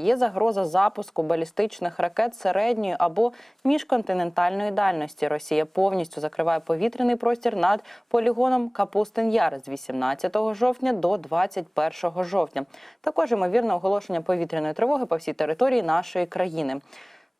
Є загроза запуску балістичних ракет середньої або міжконтинентальної дальності. Росія повністю закриває повітряний простір над полігоном Капустин Яр з 18 жовтня до 21 жовтня. Також ймовірне оголошення повітряної тривоги по всій території нашої країни.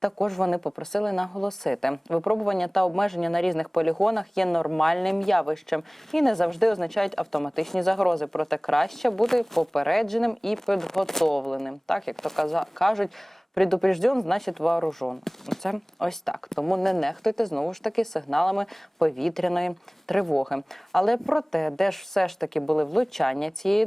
Також вони попросили наголосити, випробування та обмеження на різних полігонах є нормальним явищем і не завжди означають автоматичні загрози. Проте краще бути попередженим і підготовленим. Так як то кажуть, предупрежден, значить вооружен. Це ось так. Тому не нехтуйте знову ж таки сигналами повітряної тривоги. Але про те, де ж все ж таки були влучання цієї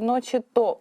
ночі, то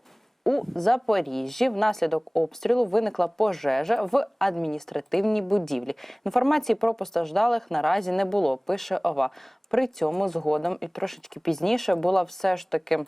у Запоріжжі внаслідок обстрілу виникла пожежа в адміністративній будівлі. Інформації про постраждалих наразі не було. Пише ОВА. При цьому згодом і трошечки пізніше була все ж таки.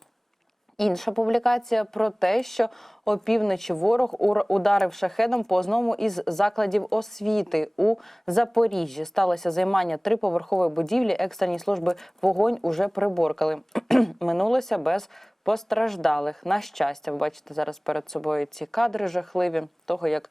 Інша публікація про те, що опівночі ворог ударив шахедом по одному із закладів освіти у Запоріжжі. Сталося займання триповерхової будівлі. Екстрені служби вогонь уже приборкали. Минулося без постраждалих. На щастя, ви бачите зараз перед собою ці кадри жахливі того, як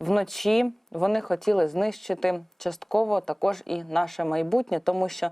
вночі вони хотіли знищити частково також і наше майбутнє, тому що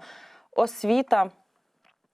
освіта.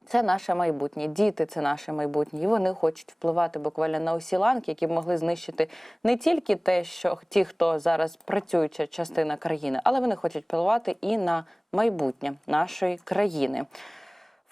Це наше майбутнє. Діти це наше майбутнє. І вони хочуть впливати буквально на усі ланки, які б могли знищити не тільки те, що ті, хто зараз працююча частина країни, але вони хочуть впливати і на майбутнє нашої країни.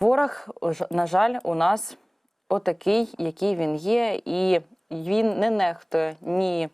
Ворог, на жаль, у нас отакий, який він є, і він не нехтує ні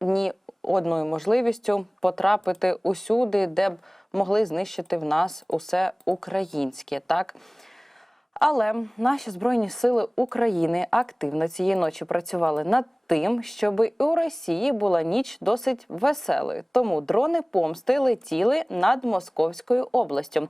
ні одною можливістю потрапити усюди, де б могли знищити в нас усе українське. Так. Але наші збройні сили України активно цієї ночі працювали над тим, щоб і у Росії була ніч досить веселою. Тому дрони помсти летіли над Московською областю.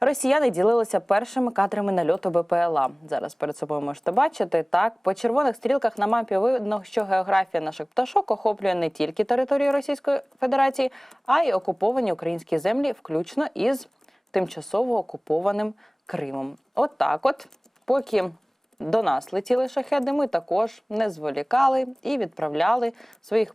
Росіяни ділилися першими кадрами нальоту БПЛА. Зараз перед собою можете бачити. Так, по червоних стрілках на мапі видно, що географія наших пташок охоплює не тільки територію Російської Федерації, а й окуповані українські землі, включно із тимчасово окупованим Кримом. От от, поки до нас летіли шахеди, ми також не зволікали і відправляли своїх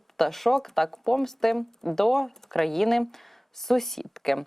пташок так помсти до країни сусідки.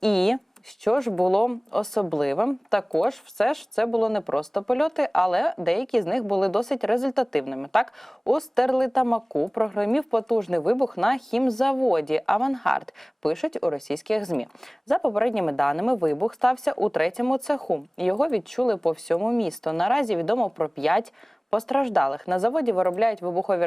І що ж було особливим? Також все ж це було не просто польоти, але деякі з них були досить результативними. Так, у Стерлитамаку прогремів потужний вибух на хімзаводі Авангард. Пишуть у російських змі. За попередніми даними, вибух стався у третьому цеху. Його відчули по всьому місту. Наразі відомо про п'ять постраждалих. На заводі виробляють вибухові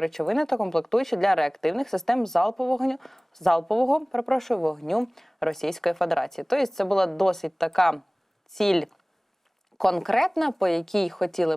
речовини та комплектуючі для реактивних систем залпового залпового перепрошую, вогню Російської Федерації. Тобто це була досить така ціль. Конкретна, по якій хотіли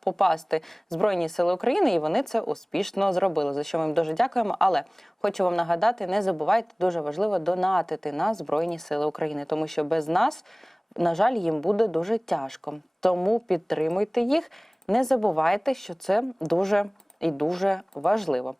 попасти Збройні Сили України, і вони це успішно зробили. За що ми їм дуже дякуємо. Але хочу вам нагадати: не забувайте дуже важливо донатити на Збройні Сили України, тому що без нас, на жаль, їм буде дуже тяжко. Тому підтримуйте їх. Не забувайте, що це дуже і дуже важливо.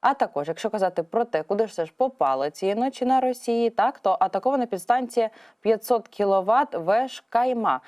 А також, якщо казати про те, куди ж все ж попало цієї ночі на Росії, так то атакована підстанція 500 кВт Веш Кайма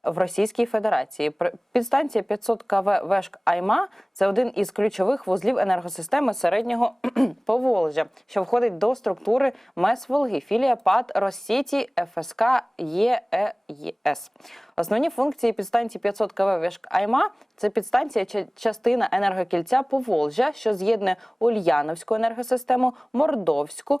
в Російській Федерації. Підстанція 500 КВ Вешк Айма це один із ключових вузлів енергосистеми середнього Поволжя, що входить до структури МЕС Волги, філія ПАД Росіті ФСК ЄЕС. Основні функції підстанції 500 КВ Вешк Айма це підстанція частина енергокільця Поволжя, що з'єднує Ульяновську енергосистему, Мордовську,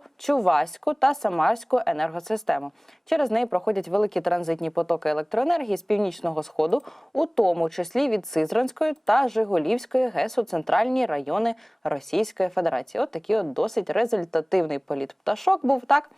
Чуваську та Самарську енергосистему. Через неї проходять великі транзитні потоки електроенергії з північного сходу, у тому числі від Сизранської та Жигулівської ГЕС у центральні райони Російської Федерації. От такий от досить результативний політ пташок був так.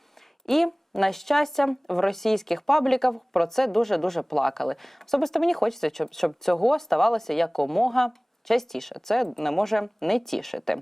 І на щастя, в російських пабліках про це дуже дуже плакали. Особисто мені хочеться, щоб, щоб цього ставалося якомога частіше. Це не може не тішити.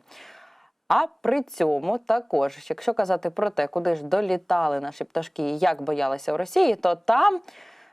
А при цьому також, якщо казати про те, куди ж долітали наші пташки і як боялися в Росії, то там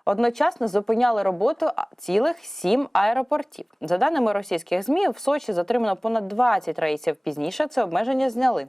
одночасно зупиняли роботу цілих сім аеропортів. За даними російських ЗМІ, в Сочі затримано понад 20 рейсів. Пізніше це обмеження зняли.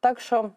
Так що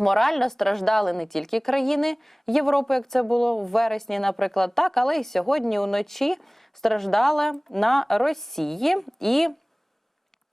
морально страждали не тільки країни Європи, як це було в вересні, наприклад, так, але й сьогодні уночі страждала на Росії і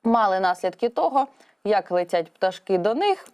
мали наслідки того, як летять пташки до них,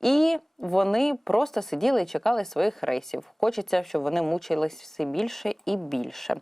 і вони просто сиділи і чекали своїх рейсів. Хочеться, щоб вони мучились все більше і більше.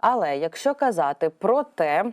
Але якщо казати про те,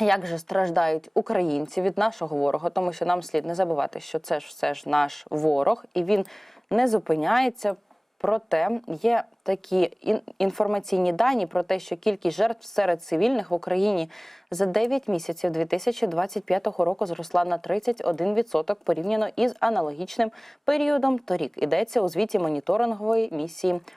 як же страждають українці від нашого ворога, тому що нам слід не забувати, що це ж все ж наш ворог, і він не зупиняється. Проте є такі інформаційні дані про те, що кількість жертв серед цивільних в Україні за 9 місяців 2025 року зросла на 31% порівняно із аналогічним періодом торік. Йдеться у звіті моніторингової місії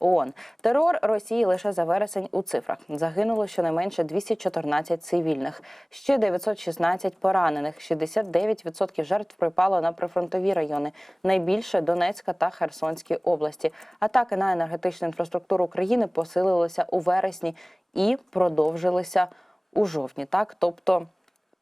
ООН. Терор Росії лише за вересень у цифрах загинуло щонайменше 214 цивільних, ще 916 поранених. 69% жертв припало на прифронтові райони. Найбільше Донецька та Херсонській області. Атаки на енергетичну України посилилися у вересні і продовжилися у жовтні. Так, тобто.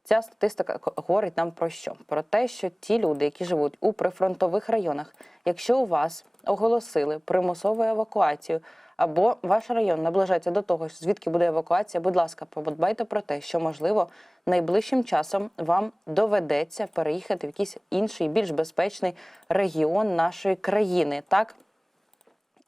Ця статистика говорить нам про що? Про те, що ті люди, які живуть у прифронтових районах, якщо у вас оголосили примусову евакуацію, або ваш район наближається до того, звідки буде евакуація, будь ласка, подбайте про те, що можливо найближчим часом вам доведеться переїхати в якийсь інший, більш безпечний регіон нашої країни. Так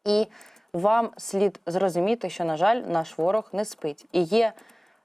і вам слід зрозуміти, що, на жаль, наш ворог не спить. І є,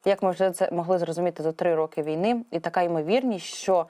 як ми вже це могли зрозуміти за три роки війни, і така ймовірність, що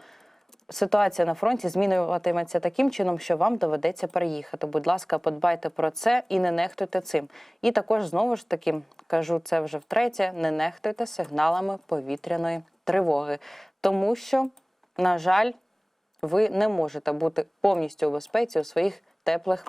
ситуація на фронті змінюватиметься таким чином, що вам доведеться переїхати. Будь ласка, подбайте про це і не нехтуйте цим. І також знову ж таки кажу це вже втретє: не нехтуйте сигналами повітряної тривоги, тому що, на жаль, ви не можете бути повністю у безпеці у своїх теплих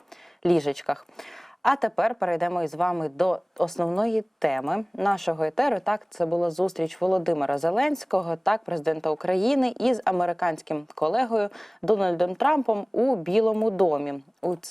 ліжечках. А тепер перейдемо із вами до основної теми нашого етеру. Так, це була зустріч Володимира Зеленського, так, президента України, із американським колегою Дональдом Трампом у Білому домі.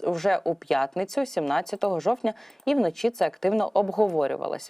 Вже у п'ятницю, 17 жовтня, і вночі це активно обговорювалось.